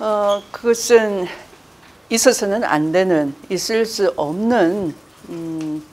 어, 그것은 있어서는 안 되는, 있을 수 없는 음,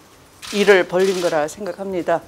일을 벌린 거라 생각합니다.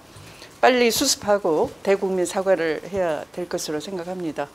빨리 수습하고 대국민 사과를 해야 될 것으로 생각합니다.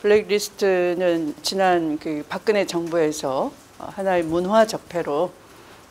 블랙리스트는 지난 그 박근혜 정부에서 하나의 문화 적폐로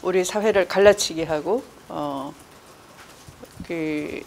우리 사회를 갈라치게 하고 어, 그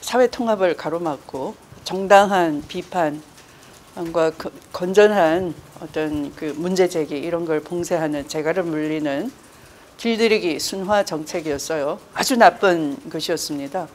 사회 통합을 가로막고 정당한 비판 과그 건전한 어떤 그 문제 제기 이런 걸 봉쇄하는 재갈을 물리는 길들이기 순화 정책이었어요. 아주 나쁜 것이었습니다.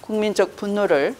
국민적 분노를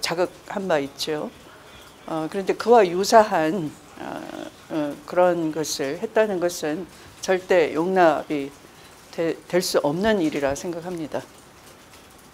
자극한 바 있죠. 어, 그런데 그와 유사한 어, 어, 그런 것을 했다는 것은 절대 용납이 될 수 없는 일이라 생각합니다.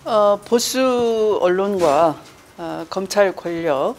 어, 보수 언론과 어, 검찰 권력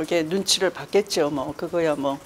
이게 눈치를 봤겠죠. 뭐 그거야 뭐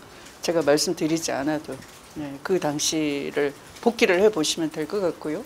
제가 말씀드리지 않아도 네, 그 당시를 복기를 해 보시면 될 것 같고요.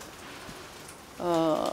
어,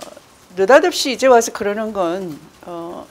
느닷없이 이제 와서 그러는 건 어,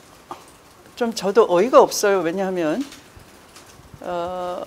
좀 저도 어이가 없어요. 왜냐하면 어,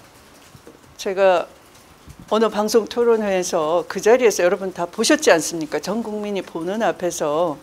제가 어느 방송 토론회에서 그 자리에서 여러분 다 보셨지 않습니까? 전 국민이 보는 앞에서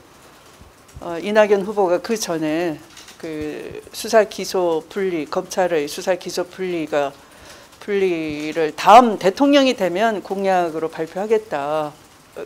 어, 이낙연 후보가 그 전에 그 수사 기소 분리 검찰의 수사 기소 분리가 분리를 다음 대통령이 되면 공약으로 발표하겠다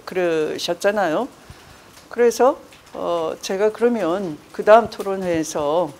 그러셨잖아요. 그래서 어, 제가 그러면 그 다음 토론회에서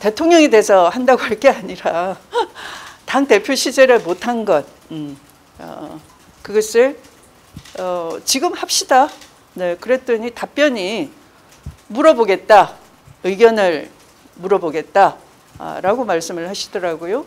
대통령이 돼서 한다고 할 게 아니라 당 대표 시절에 못한 것, 음, 어, 그것을 어, 지금 합시다. 네, 그랬더니 답변이 물어보겠다, 의견을 물어보겠다라고 말씀을 하시더라고요.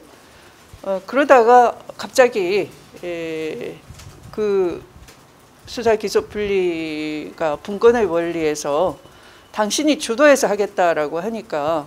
어, 그러다가 갑자기 에, 그 수사 기소 분리가 분권의 원리에서 당신이 주도해서 하겠다라고 하니까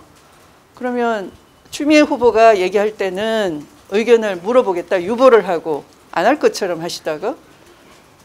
그러면 추미애 후보가 얘기할 때는 의견을 물어보겠다 유보를 하고 안 할 것처럼 하시다가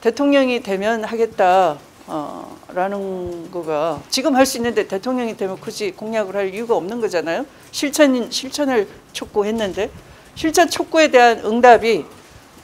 대통령이 되면 하겠다 어, 라는 거가 지금 할 수 있는데 대통령이 되면 굳이 공약을 할 이유가 없는 거잖아요. 실천 실천을 촉구했는데 실천 촉구에 대한 응답이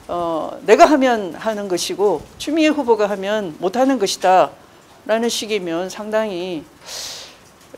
어, 내가 하면 하는 것이고 추미애 후보가 하면 못 하는 것이다 라는 식이면 상당히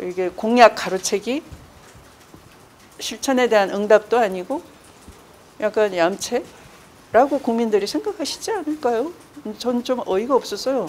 이게 공약 가로채기 실천에 대한 응답도 아니고 약간 얌체라고 국민들이 생각하시지 않을까요? 전 좀 어이가 없었어요.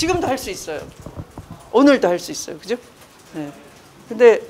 지금도 할 수 있어요. 오늘도 할 수 있어요. 그죠? 네. 근데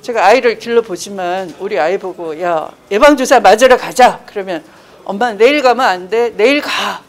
제가 아이를 길러보지만 우리 아이 보고 야 예방주사 맞으러 가자 그러면 엄마 내일 가면 안 돼. 내일 가.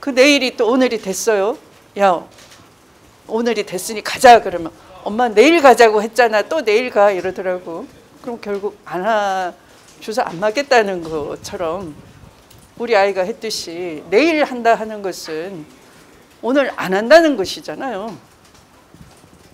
그 내일이 또 오늘이 됐어요. 야 오늘이 됐으니 가자 그러면 엄마 내일 가자고 했잖아. 또 내일 가 이러더라고. 그럼 결국 안 하, 주사 안 맞겠다는 것처럼 우리 아이가 했듯이 내일 한다 하는 것은 오늘 안 한다는 것이잖아요.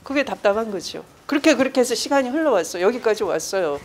그게 답답한 거죠. 그렇게 그렇게 해서 시간이 흘러왔어. 여기까지 왔어요.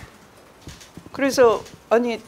그래서 아니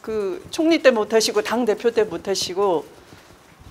그 총리 때 못 하시고 당 대표 때 못 하시고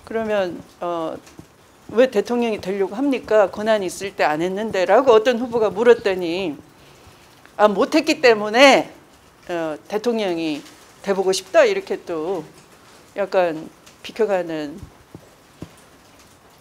그러면 어, 왜 대통령이 되려고 합니까? 권한이 있을 때 안 했는데라고 어떤 후보가 물었더니 아 못했기 때문에 어, 대통령이 돼보고 싶다 이렇게 또 약간 비켜가는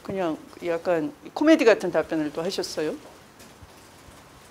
그냥 약간 코미디 같은 답변을 또 하셨어요.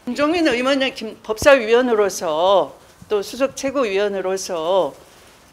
김종민 의원은 김, 법사위원으로서 또 수석 최고위원으로서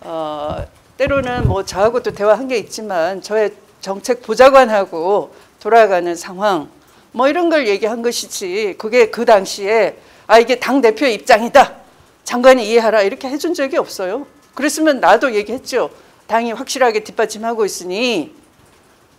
어, 때로는 뭐 저하고도 대화한 게 있지만 저의 정책 보좌관하고 돌아가는 상황 뭐 이런 걸 얘기한 것이지 그게 그 당시에 아 이게 당 대표의 입장이다 장관이 이해하라 이렇게 해준 적이 없어요. 그랬으면 나도 얘기했죠. 당이 확실하게 뒷받침하고 있으니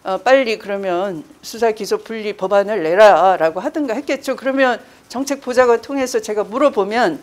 어, 빨리 그러면 수사 기소 분리 법안을 내라라고 하든가 했겠죠. 그러면 정책 보좌관 통해서 제가 물어보면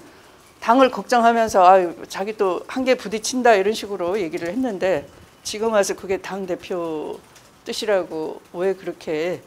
당을 걱정하면서 아 자기 또 한계 부딪힌다 이런 식으로 얘기를 했는데 지금 와서 그게 당 대표 뜻이라고 왜 그렇게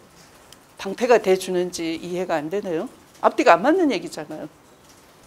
방패가 돼 주는지 이해가 안 되네요. 앞뒤가 안 맞는 얘기잖아요.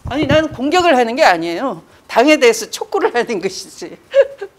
아니 나는 공격을 하는 게 아니에요. 당에 대해서 촉구를 하는 것이지.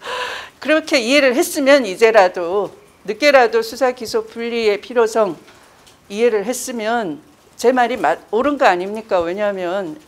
그렇게 이해를 했으면 이제라도 늦게라도 수사 기소 분리의 필요성 이해를 했으면 제 말이 맞, 옳은 거 아닙니까? 왜냐하면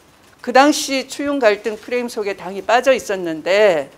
그 당시 추윤 갈등 프레임 속에 당이 빠져 있었는데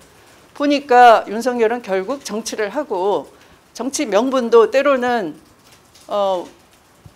보니까 윤석열은 결국 정치를 하고 정치 명분도 때로는 어,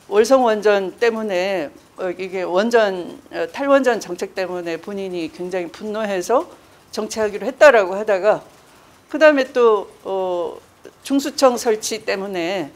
월성 원전 때문에 어, 이게 원전 어, 탈원전 정책 때문에 본인이 굉장히 분노해서 정치하기로 했다라고 하다가 그 다음에 또 어, 중수청 설치 때문에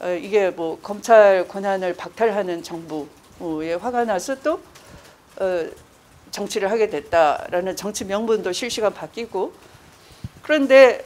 어, 이게 뭐 검찰 권한을 박탈하는 정부에 화가 나서 또 어, 정치를 하게 됐다라는 정치 명분도 실시간 바뀌고 그런데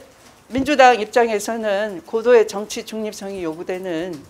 민주당 입장에서는 고도의 정치 중립성이 요구되는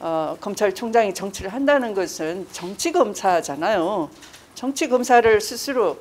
어, 검찰총장이 정치를 한다는 것은 정치 검사잖아요. 정치 검사를 스스로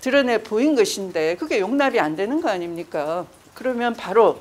드러내 보인 것인데 그게 용납이 안 되는 거 아닙니까? 그러면 바로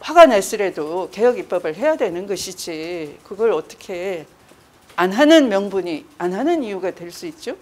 화가 났으래도 개혁 입법을 해야 되는 것이지 그걸 어떻게 안 하는 명분이 안 하는 이유가 될 수 있죠?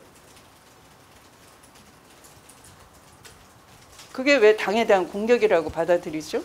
그게 왜 당에 대한 공격이라고 받아들이죠?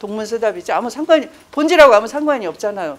동문서답이지 아무 상관이 본질하고 아무 상관이 없잖아요.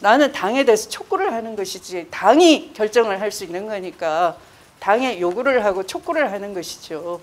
나는 당에 대해서 촉구를 하는 것이지 당이 결정을 할 수 있는 거니까 당에 요구를 하고 촉구를 하는 것이죠.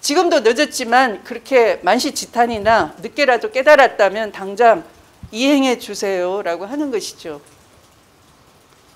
지금도 늦었지만 그렇게 만시지탄이나 늦게라도 깨달았다면 당장 이행해 주세요라고 하는 것이죠.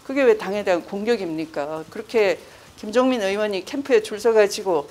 그게 왜 당에 대한 공격입니까? 그렇게 김종민 의원이 캠프에 줄 서가지고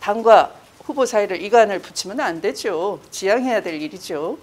당과 후보 사이를 이간을 붙이면 안 되죠. 지양해야 될 일이죠.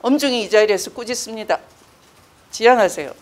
엄중히 이 자리에서 꾸짖습니다. 지양하세요.